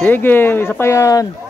Sige, isa pa yan.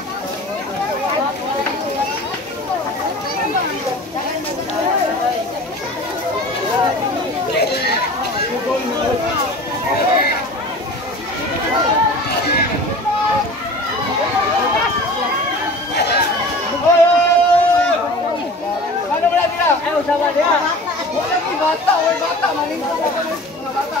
bata, woi bata, maling ko bata, bata.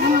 Hmm,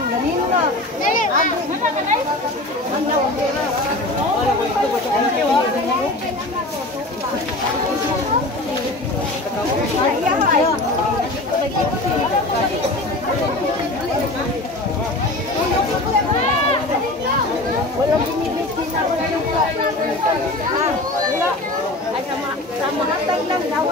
Basta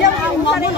yung ang mga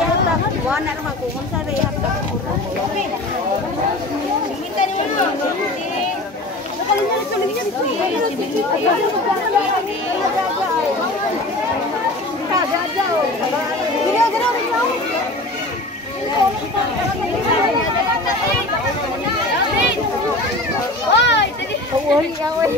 Uy, away.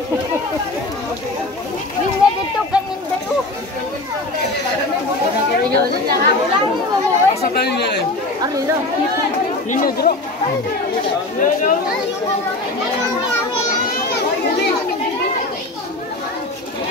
Bila dito kangin dito. Asa tayo niya eh? Ano lang? Nino, Jero.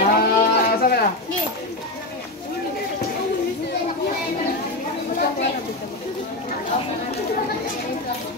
Ah, asa ka na?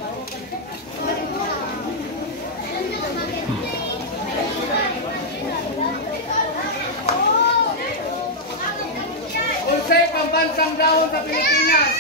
Unsay pambansang dahon sa Pilipinas?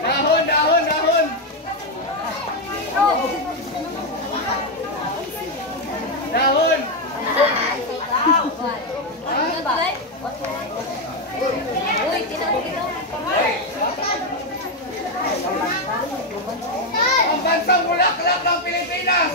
Dahon, dahon, dahon. Dahon. Pambansang bulaklak ng Pilipinas.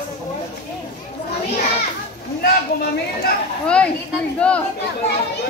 Na, gumamila. Hoy, Migo.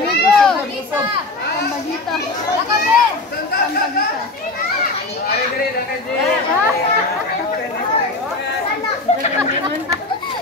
Migo. Pambalita. Lakabe! Pambalita.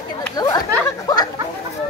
Kinadlawa ako.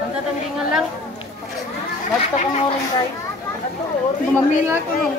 Ang tatandingan lang. Basta kong orin tayo. Gumamila ko nung.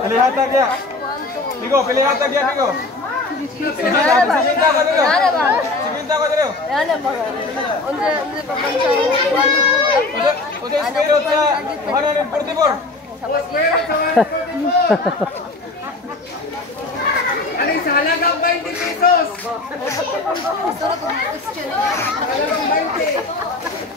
Pilihatag ya. Nico, pilihatag ya, Nico. Pilihatag. Sisita ka, Nico. Nada ba?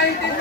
Gracias.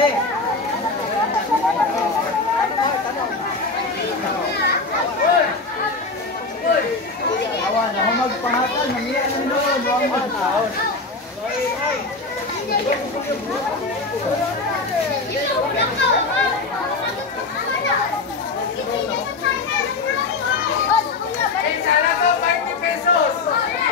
Sabi. Awan, ako magpahatan. Nangyayari nun. Huwag magpaon. Sorry, ay.